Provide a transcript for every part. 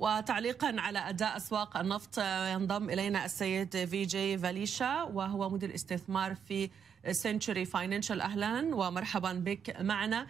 وتعليقا على أداء أسواق النفط ينضم إلينا السيد في جي فاليشا وهو مدير استثمار في Century Financial أهلا ومرحبا بك معنا.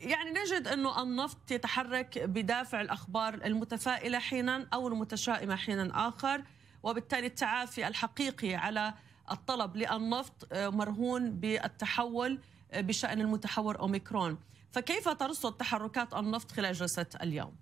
يعني نجد أنه النفط يتحرك بدافع الأخبار المتفائلة حينا أو المتشائمة حينا آخر وبالتالي التعافي الحقيقي على الطلب للنفط مرهون بالتحول بشأن المتحور أوميكرون. فكيف ترصد تحركات النفط خلال جلسة اليوم؟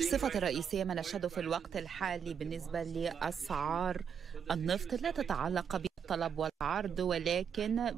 الصفة الرئيسية ما نشهده في الوقت الحالي بالنسبة لأسعار النفط لا تتعلق بالطلب والعرض ولكن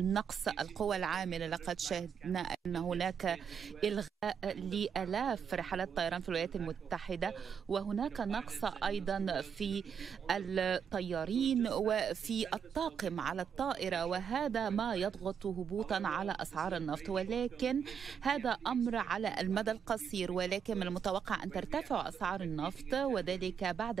بنقص القوى العاملة. لقد شهدنا أن هناك إلغاء لآلاف رحلات طيران في الولايات المتحدة وهناك نقص أيضا في الطيارين وفي الطاقم على الطائرة وهذا ما يضغط هبوطا على أسعار النفط. ولكن هذا أمر على المدى القصير ولكن من المتوقع أن ترتفع أسعار النفط وذلك بعد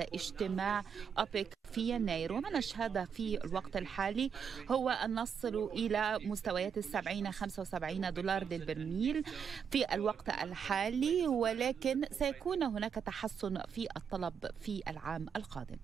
اجتماع أوبك في يناير. وما نشهد في الوقت الحالي هو أن نصل إلى مستويات السبعين خمسة وسبعين دولار للبرميل في الوقت الحالي ولكن سيكون هناك تحسن في الطلب في العام القادم.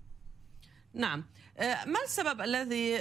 نعم. ما السبب الذي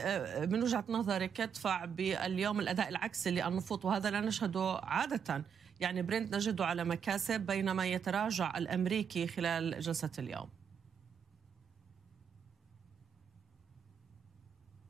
من وجهة نظرك يدفع باليوم الأداء العكسي للنفط وهذا لا نشهده عادة. يعني برنت نجده على مكاسب بينما يتراجع الأمريكي خلال جلسة اليوم.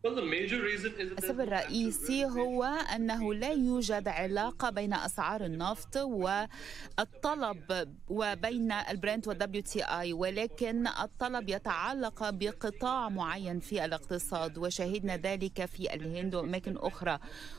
السبب الرئيسي هو أنه لا يوجد علاقة بين أسعار النفط والطلب وبين البرنت وال WTI ولكن الطلب يتعلق بقطاع معين في الاقتصاد وشهدنا ذلك في الهند وأماكن أخرى.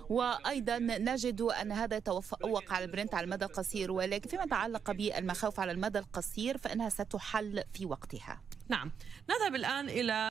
وأيضا نجد أن هذا يتفوق على البرنت على المدى القصير ولكن فيما يتعلق بالمخاوف على المدى القصير فإنها ستحل في وقتها. نعم. نذهب الآن إلى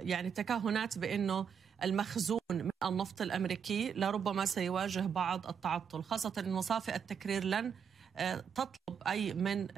يعني التكهنات بأنه المخزون من النفط الأمريكي لربما سيواجه بعض التعطل خاصة أن مصافي التكرير لن تطلب أي من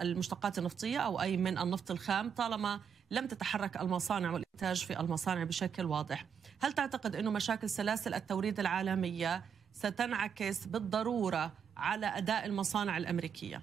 المشتقات النفطية أو أي من النفط الخام طالما لم تتحرك المصانع والإنتاج في المصانع بشكل واضح هل تعتقد أنه مشاكل سلاسل التوريد العالمية ستنعكس بالضرورة على أداء المصانع الأمريكية؟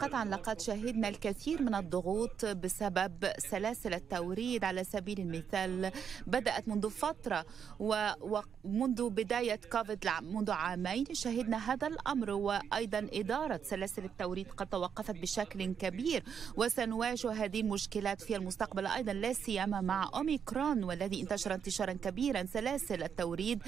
قطعا لقد شهدنا الكثير من الضغوط بسبب سلاسل التوريد على سبيل المثال. بدأت منذ فترة ومنذ بداية كوفيد منذ عامين شهدنا هذا الأمر وأيضا إدارة سلاسل التوريد قد توقفت بشكل كبير وسنواجه هذه المشكلات في المستقبل. أيضا لا سيما مع أوميكرون والذي انتشر انتشارا كبيرا سلاسل التوريد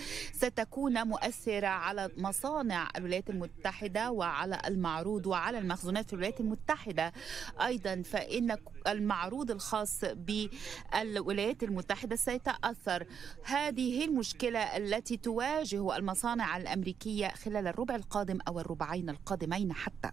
ستكون مؤثرة على مصانع الولايات المتحدة وعلى المعروض المعروض وعلى المخزونات في الولايات المتحدة. أيضا فإن المعروض الخاص بالولايات المتحدة سيتأثر. هذه المشكلة التي تواجه المصانع الأمريكية خلال الربع القادم أو الربعين القادمين حتى.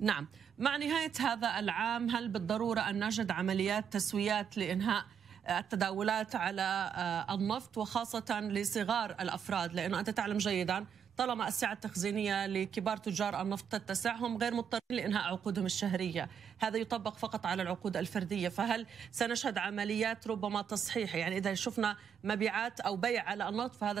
نعم. مع نهاية هذا العام هل بالضرورة أن نجد عمليات تسويات لإنهاء التداولات على النفط وخاصة لصغار الأفراد؟ لأنه أنت تعلم جيدا طالما السعة التخزينية لكبار تجار النفط تتسع هم غير مضطرين لإنهاء عقودهم الشهرية. هذا يطبق فقط على العقود الفردية. فهل سنشهد عمليات ربما تصحيح؟ يعني إذا شفنا مبيعات أو بيع على النفط فهذا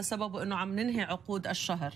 سببه أنه عم ننهي عقود الشهر.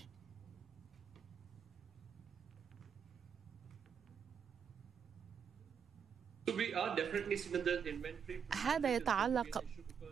هذا يتعلق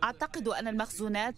أعتقد أن المخزونات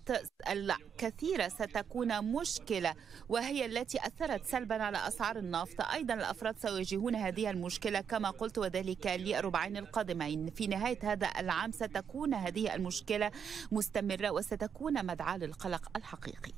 الكثيرة ستكون مشكلة وهي التي أثرت سلبا على أسعار النفط. أيضا الأفراد سيواجهون هذه المشكلة كما قلت وذلك للربعين القادمين. في نهاية هذا العام ستكون هذه المشكلة مستمرة وستكون مدعاة للقلق الحقيقي.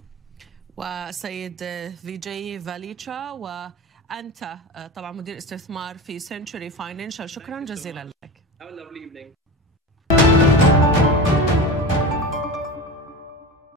وسيد في جي فاليتشا وأنت طبعا مدير استثمار في Century Financial شكرا جزيلا لك.